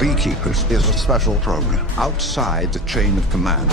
Beekeepers is a special program outside the chain of command.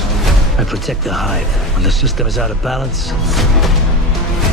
I protect the hive. When the system is out of balance,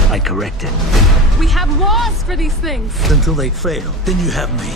I correct it. We have laws for these things. Until they fail, then you have me.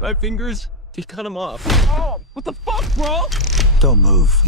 My fingers, he cut him off. Oh, what the fuck, bro? Don't move.